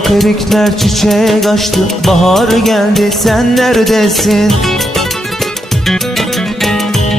Bak erikler çiçek açtı Bahar geldi sen neredesin?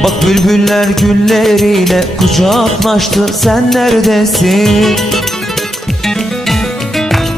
Bak bülbüller gülleriyle kucaklaştı sen neredesin?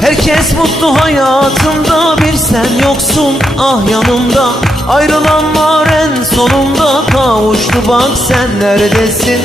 Herkes mutlu hayatında bir sen yoksun ah yanımda. Ayrılanlar en sonunda kavuştu bak sen neredesin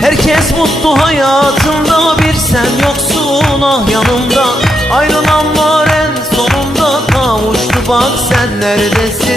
Herkes mutlu hayatında bir sen yoksun ah yanımda. Ayrılanlar en sonunda kavuştu bak sen neredesin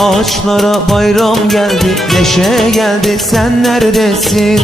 Ağaçlara bayram geldi, neşe geldi, sen neredesin?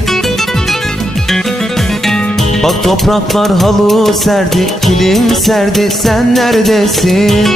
Bak topraklar halı serdi, kilim serdi, sen neredesin?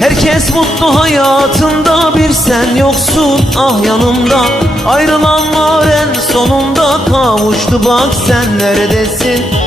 Herkes mutlu hayatında bir sen yoksun ah yanımda Ayrılanlar en sonunda kavuştu bak sen neredesin?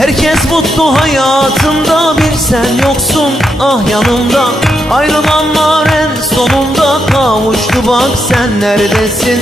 Herkes mutlu hayatında bir sen yoksun ah yanımda. Ayrılanlar en sonunda kavuştu bak sen neredesin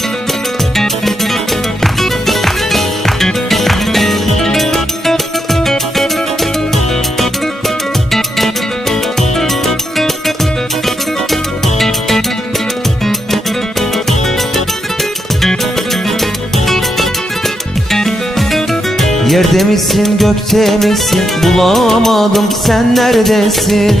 Yerde misin gökte misin? Bulamadım sen neredesin?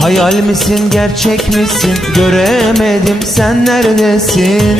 Hayal misin gerçek misin? Göremedim sen neredesin?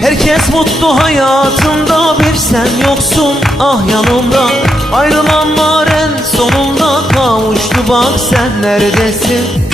Herkes mutlu hayatında bir sen yoksun. Ah yanımda Ayrılanlar en sonunda kavuştu. Bak sen neredesin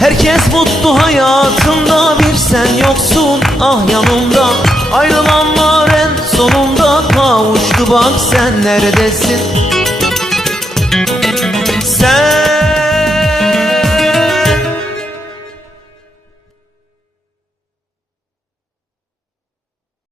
Herkes mutlu hayatında bir sen yoksun ah yanımda. Ayrılanlar en sonunda kavuştu bak sen neredesin